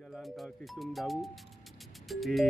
Jalan Tol Cisumdawu di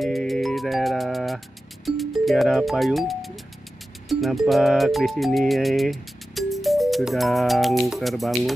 daerah Kiara Payung. Nampak di sini sedang terbangun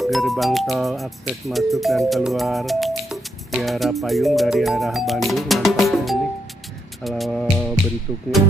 gerbang tol akses masuk dan keluar Kiara Payung dari arah Bandung nampak ini kalau bentuknya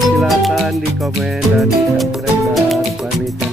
silakan di komen dan di subscribe dan panitia.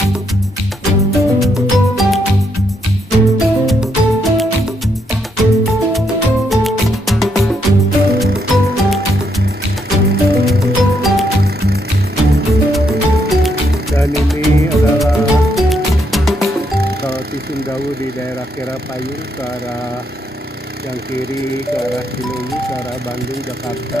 yang kiri ke arah Cilunyi ke arah Bandung Jakarta.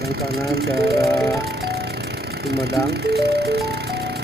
Yang kanan ke arah Sumedang.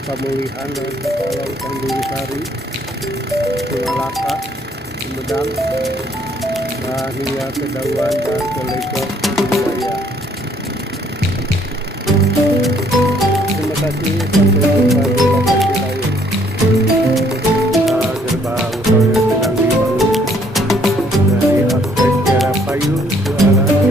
Pemulihan dan Kolong Tanjung Sari Sumalaka Sumedang. Dan hingga Kedawan dan ke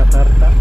Yakarta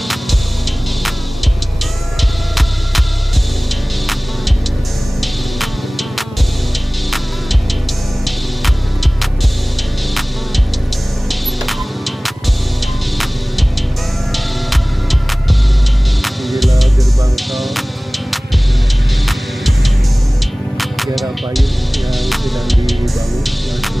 Kiara Payung yang sedang dibangun masih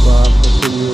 konstruksi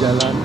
jalan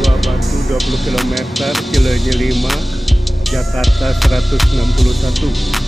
Gua Batu 20 km Cileunyi 5 Jakarta 161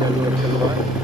jalur keluar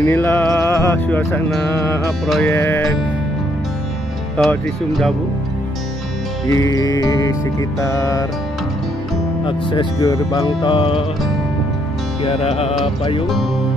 Inilah suasana proyek tol Cisum Dabu di sekitar akses gerbang tol Kiara Payung.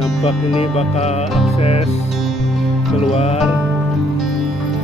Nampak ini bakal akses keluar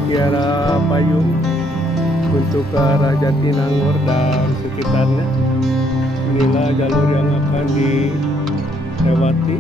Kiara Payung untuk ke arah Jatinangor dan sekitarnya. Inilah jalur yang akan dilewati.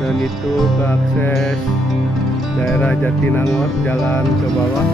Dan itu ke akses daerah Jatinangor jalan ke bawah.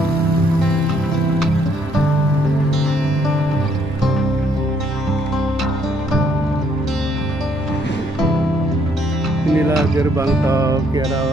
Inilah gerbang tol Kiara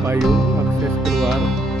Payung akses keluar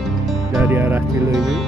dari arah Cileunyi.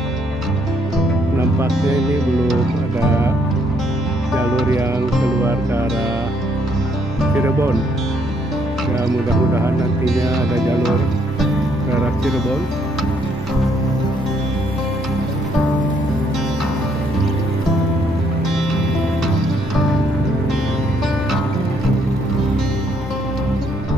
Nampaknya ini belum ada jalur yang keluar ke arah Cirebon. Ya mudah-mudahan nantinya ada jalur ke arah Cirebon.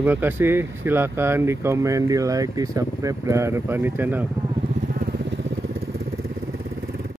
Terima kasih, silakan di komen, di like, di subscribe dari Pani Channel.